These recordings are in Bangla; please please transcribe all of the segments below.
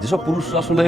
যেসব পুরুষ আসলে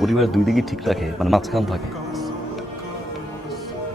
পরিবারের দুই দিকে ঠিক রাখে মানে মাঝখান থাকে,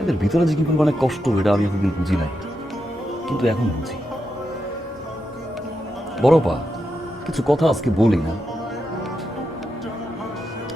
এদের ভিতরে যে কি পরিমাণে কষ্ট, এটা আমি এতদিন বুঝি নাই। কিন্তু এখন বুঝি। বড় পা, কিছু কথা আজকে বলি না।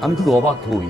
আমি খুব অবাক হই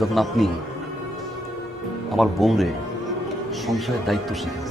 যখন আপনি আমার বউরে সংসারের দায়িত্ব শেখান।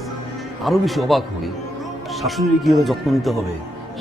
আরও বেশি অবাক হই শাশুড়ির কীভাবে যত্ন নিতে হবে,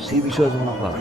সেই বিষয়ে যখন আপনার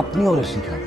আপনি ওরা শেখান।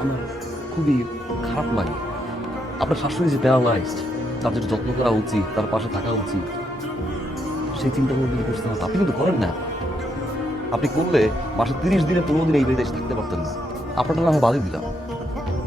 আমার খুবই খারাপ লাগে। আপনার শাশুড়ি যে প্যারালাইজড তার যেটা যত্ন করা উচিত, তার পাশে থাকা উচিত। সেই চিন্তা করে কিন্তু করতে হবে আপনি কিন্তু করেন না। আপনি করলে মাসে তিরিশ দিনে পনেরো দিনে এই বাড়িতে এসে থাকতে পারতেন না। আপনারটা আমি বাদই দিলাম।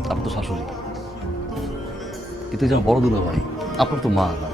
আপনি তো শাশুড়ি। কিন্তু যেন বড় দুলো ভাই, আপনার তো মা না।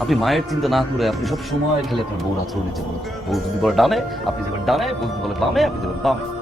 আপনি মায়ের চিন্তা না করে আপনি সব সময় খেলে আপনার বউর আচরণ নিচ্ছে বউ যদি বলে ডানে, আপনি যাবেন ডানে, বউ যদি বলে বামে, আপনি যাবেন বামে।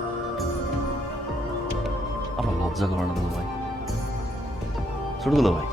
লজ্জা করে না দুলো ভাই ছোট দুলো ভাই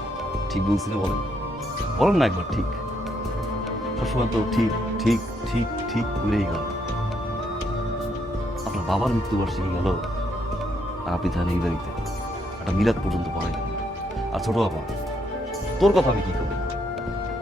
ঠিক বলছি না বলেন। বলেন না একবার ঠিক। সবসময় তো ঠিক ঠিক ঠিক ঠিক করেই গেল আপনার বাবার মৃত্যুবার্ষিকী গেল, আর আপনি তাহলে এই বাড়িতে। একটা মিলাদ পর্যন্ত পড়াই। আর ছোট বাবা, তোর কথা আমি কি করি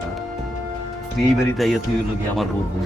হ্যাঁ? তুই এই বাড়িতে আইয়া তুই গিয়ে আমার বউর ভুল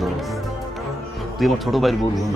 তুই আমার ছোট ভাইয়ের বউর ভুল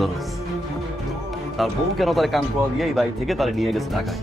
তার বউ কেন তার কান পড়া দিয়ে এই বাড়ি থেকে তারা নিয়ে গেছে ঢাকায়।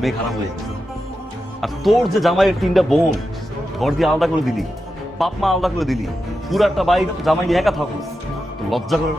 মেয়ে খারাপ হয়ে গেছে। আর তোর যে জামাইয়ের তিনটা বোন, ঘর দিয়ে আলাদা করে দিলি, বাপ মা আলাদা করে দিলি পুরো একটা বাড়িতে তো জামাই নিয়ে একা থাকুস। লজ্জা করে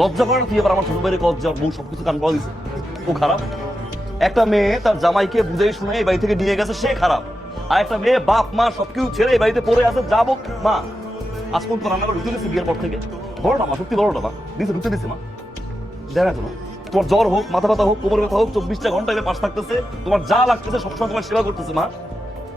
লজ্জা করে তুই এবার আমার ছোট ভাইয়ের কজ যা বউ সবকিছু কান পড়া দিছে? ও খারাপ? একটা মেয়ে তার জামাইকে বুঝে শুনে এই বাড়ি থেকে নিয়ে গেছে, সে খারাপ। আর একটা মেয়ে বাপ, মা সবকিছু ছেড়ে এই বাড়িতে পড়ে আছে যাব মা। আজ পর্যন্ত রান্না করে ঢুকে দিচ্ছে বিয়ের পর থেকে। বড় না মা, সত্যি বড় না মা। দিছে, ঢুকতে দিচ্ছে মা। দেখা তোমার। জ্বর হোক, মাথা ব্যথা হোক, কোমর ব্যথা হোক, চব্বিশটা ঘণ্টা পাশ থাকতেছে। তোমার যা লাগতেছে, সবসময় তোমার সেবা করতেছে, মা।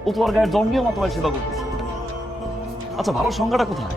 ও তোমার গায়ের জন্মেও মা তোমার সেবা করতেছে। আচ্ছা ভালো সংজ্ঞাটা কোথায়?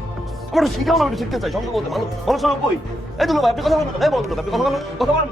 আমার শিখাও না, আমি শিখতে চাই। সংজ্ঞা বলতে ভালো ভালো সংজ্ঞা কই? এই দুলো আপনি কথা বলেন এই বলো আপনি কথা বলেন কথা বলেন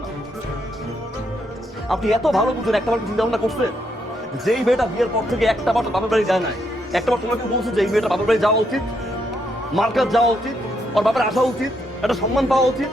আপনি এত ভালো বুঝেন, একটা বার চিন্তা ভাবনা করছেন? যেই মেয়েটা বিয়ের পর থেকে একটা বার বাপের বাড়ি যায় না একটা বার তোমাকে বলছো যে এই মেয়েটা বাপের বাড়ি যাওয়া উচিত, মার্কাজ যাওয়া উচিত, ওর বাপের আসা উচিত, একটা সম্মান পাওয়া উচিত।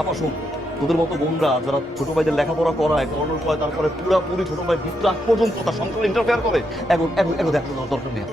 আমার শোন, তোদের মতো বোনরা যারা ছোট ভাইদের লেখাপড়া করায় করানোর পরে তারপরে পুরোপুরি ছোট ভাই ভিতরে আগ পর্যন্ত তার সংসারে ইন্টারফেয়ার করে, এখন এখন এখন দেখো দরকার নেই।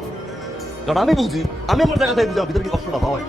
কারণ আমি বুঝি, আমি আমার জায়গা থেকে বুঝি ভিতরে কি কষ্টটা হয়?